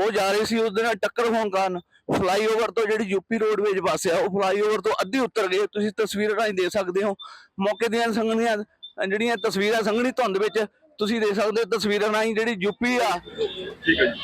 ਉਹ ਜਾ ਰਹੇ ਸੀ ਉਹਦੇ ਨਾਲ ਟੱਕਰ ਹੋਣ ਕਾਰਨ ਫਲਾਈਓਵਰ ਤੋਂ ਜਿਹੜੀ ਯੂਪੀ ਰੋਡਵੇਜ ਬੱਸ ਉਹ ਫਲਾਈਓਵਰ ਤੋਂ ਅੱਧੀ ਉਤਰ ਗਈ ਤੁਸੀਂ ਤਸਵੀਰਾਂ ਰਾਹੀਂ ਦੇ ਸਕਦੇ ਹੋ। ਮੌਕੇ ਦੀਆਂ ਸੰਗਣੀਆਂ ਜਿਹੜੀਆਂ ਤਸਵੀਰਾਂ ਸੰਗਣੀ ਧੁੰਦ ਵਿੱਚ ਤੁਸੀਂ ਦੇਖ ਸਕਦੇ ਹੋ। ਤਸਵੀਰਾਂ ਰਾਹੀਂ ਜਿਹੜੀ ਯੂਪੀ ਆ। ਠੀਕ ਹੈ ਜੀ।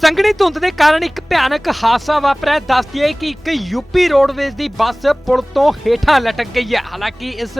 ਸੰਘਣੀ ਧੁੰਦ ਦੇ ਕਾਰਨ ਇੱਕ ਭਿਆਨਕ ਹਾਦਸਾ ਵਾਪਰਿਆ। ਦੱਸ ਦਈਏ ਕਿ ਇੱਕ ਯੂਪੀ ਰੋਡਵੇਜ਼ ਦੀ ਬੱਸ ਪੁਲ ਤੋਂ ਹੇਠਾਂ ਲਟਕ ਗਈ ਹੈ। ਹਾਲਾਂਕਿ ਇਸ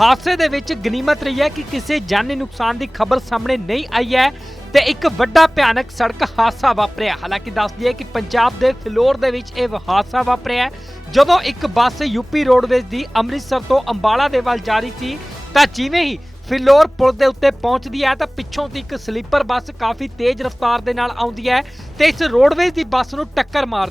ਹਾਦਸੇ ਦੇ ਵਿੱਚ ਗਨੀਮਤ ਰਹੀ ਹੈ ਕਿ ਕਿਸੇ ਜਾਨੀ ਨੁਕਸਾਨ ਦੀ ਖਬਰ ਸਾਹਮਣੇ ਨਹੀਂ ਆਈ ਹੈ ਤੇ ਇੱਕ ਵੱਡਾ ਭਿਆਨਕ ਸੜਕ ਹਾਦਸਾ ਵਾਪਰਿਆ। ਹਾਲਾਂਕਿ ਦੱਸਦੀ ਹੈ ਕਿ ਪੰਜਾਬ ਦੇ ਫਿਲੌਰ ਦੇ ਵਿੱਚ ਇਹ ਹਾਦਸਾ ਵਾਪਰਿਆ ਜਦੋਂ ਇੱਕ ਬੱਸ ਯੂਪੀ ਰੋਡਵੇਜ਼ ਦੀ ਅੰਮ੍ਰਿਤਸਰ ਤੋਂ ਅੰਬਾਲਾ ਦੇ ਵੱਲ ਜਾ ਰਹੀ ਸੀ ਤਾਂ ਜਿਵੇਂ ਹੀ ਫਿਲੌਰ ਪੁਲ ਦੇ ਉੱਤੇ ਪਹੁੰਚਦੀ ਹੈ ਤਾਂ ਪਿੱਛੋਂ ਦੀ ਇੱਕ ਸਲੀਪਰ ਬੱਸ ਕਾਫੀ ਤੇਜ਼ ਰਫ਼ਤਾਰ ਦੇ ਨਾਲ ਆਉਂਦੀ ਹੈ ਤੇ ਇਸ ਰੋਡਵੇਜ਼ ਦੀ ਬੱਸ ਨੂੰ ਟੱਕਰ ਮਾਰ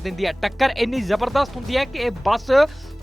ਦਿੰਦੀ ਹੈ। ਟੱਕਰ ਇੰਨੀ ਜ਼ਬਰਦਸਤ ਹੁੰਦੀ ਹੈ ਕਿ ਇਹ ਬੱਸ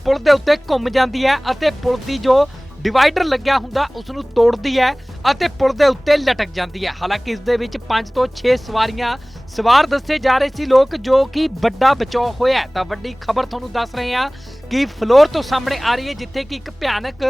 ਪੁਲ ਦੇ ਉੱਤੇ ਘੁੰਮ ਜਾਂਦੀ ਹੈ ਅਤੇ ਪੁਲ ਦੀ ਜੋ ਡਿਵਾਈਡਰ ਲੱਗਿਆ ਹੁੰਦਾ ਉਸ ਨੂੰ ਤੋੜਦੀ ਹੈ ਅਤੇ ਪੁਲ ਦੇ ਉੱਤੇ ਲਟਕ ਜਾਂਦੀ ਹੈ। ਹਾਲਾਂਕਿ ਇਸ ਦੇ ਵਿੱਚ 5 ਤੋਂ 6 ਸਵਾਰੀਆਂ ਸਵਾਰ ਦੱਸੇ ਜਾ ਰਹੇ ਸੀ ਲੋਕ ਜੋ ਕਿ ਵੱਡਾ ਬਚਾਅ ਹੋਇਆ ਤਾਂ ਵੱਡੀ ਖਬਰ ਤੁਹਾਨੂੰ ਦੱਸ ਰਹੇ ਹਾਂ ਕਿ ਫਲੋਰ ਤੋਂ ਸਾਹਮਣੇ ਆ ਰਹੀ ਹੈ ਜਿੱਥੇ ਕਿ ਇੱਕ ਭਿਆਨਕ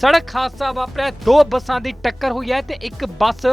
ਸੜਕ ਹਾਦਸਾ ਵਾਪਰਿਆ, ਦੋ ਬੱਸਾਂ ਦੀ ਟੱਕਰ ਹੋਈ ਹੈ ਤੇ ਇੱਕ ਬੱਸ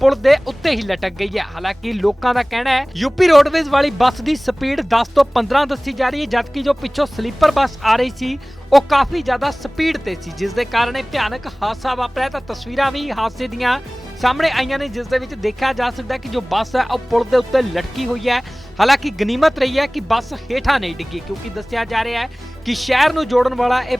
ਪੁਲ ਦੇ ਉੱਤੇ ਹੀ ਲਟਕ ਗਈ ਹੈ। ਹਾਲਾਂਕਿ ਲੋਕਾਂ ਦਾ ਕਹਿਣਾ ਹੈ, ਯੂਪੀ ਰੋਡਵੇਜ਼ ਵਾਲੀ ਬੱਸ ਦੀ ਸਪੀਡ 10 ਤੋਂ 15 ਦੱਸੀ ਜਾ ਰਹੀ ਹੈ, ਜਦਕਿ ਜੋ ਪਿੱਛੋਂ ਸਲੀਪਰ ਬੱਸ ਆ ਰਹੀ ਸੀ, ਉਹ ਕਾਫੀ ਜ਼ਿਆਦਾ ਸਪੀਡ ਤੇ ਸੀ, ਜਿਸ ਦੇ ਕਾਰਨ ਇਹ ਭਿਆਨਕ ਹਾਦਸਾ ਵਾਪਰਿਆ। ਤਾਂ ਤਸਵੀਰਾਂ ਵੀ ਹਾਦਸੇ ਦੀਆਂ ਸਾਹਮਣੇ ਆਈਆਂ ਨੇ, ਜਿਸ ਦੇ ਵਿੱਚ ਦੇਖਿਆ ਜਾ ਸਕਦਾ ਕਿ ਜੋ ਬੱਸ ਹੈ, ਉਹ ਪੁਲ ਦੇ ਉੱਤੇ ਲਟਕੀ ਹੋਈ ਹੈ। ਹਾਲਾਂਕਿ ਗਨੀਮਤ ਰਹੀ ਹੈ ਕਿ ਬੱਸ ਹੇਠਾਂ ਨਹੀਂ ਡਿੱਗੀ, ਕਿਉਂਕਿ ਦੱਸਿਆ ਜਾ ਰਿਹਾ ਹੈ ਕਿ ਸ਼ਹਿਰ ਨੂੰ ਜੋੜਨ ਵਾਲਾ ਇਹ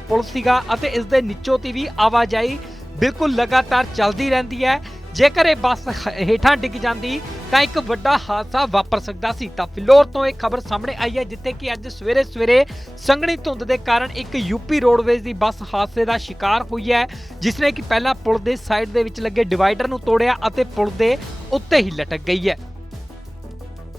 ਪੁਲ ਸੀਗਾ ਅਤੇ ਇਸ ਦੇ ਨੀਚੋਂ ਦੀ ਵੀ ਆਵਾਜਾਈ ਬਿਲਕੁਲ ਲਗਾਤਾਰ ਚੱਲਦੀ ਰਹਿੰਦੀ ਹੈ। ਜੇਕਰ ਇਹ ਬੱਸ ਹੇਠਾਂ ਡਿੱਗ ਜਾਂਦੀ, ਤਾਂ ਇੱਕ ਵੱਡਾ ਹਾਦਸਾ ਵਾਪਰ ਸਕਦਾ ਸੀ। ਤਾਂ ਫਿਲੌਰ ਤੋਂ ਇਹ ਖਬਰ ਸਾਹਮਣੇ ਆਈ ਹੈ, ਜਿੱਥੇ ਕਿ ਅੱਜ ਸਵੇਰੇ ਸਵੇਰੇ ਸੰਘਣੀ ਧੁੰਦ ਦੇ ਕਾਰਨ ਇੱਕ ਯੂਪੀ ਰੋਡਵੇਜ਼ ਦੀ ਬੱਸ ਹਾਦਸੇ ਦਾ ਸ਼ਿਕਾਰ ਹੋਈ ਹੈ ਜਿਸ ਨੇ ਕਿ ਪਹਿਲਾਂ ਪੁਲ ਦੇ ਸਾਈਡ ਦੇ ਵਿੱਚ ਲੱਗੇ ਡਿਵਾਈਡਰ ਨੂੰ ਤੋੜਿਆ ਅਤੇ ਪੁਲ ਦੇ ਉੱਤੇ ਹੀ ਲਟਕ ਗਈ ਹੈ।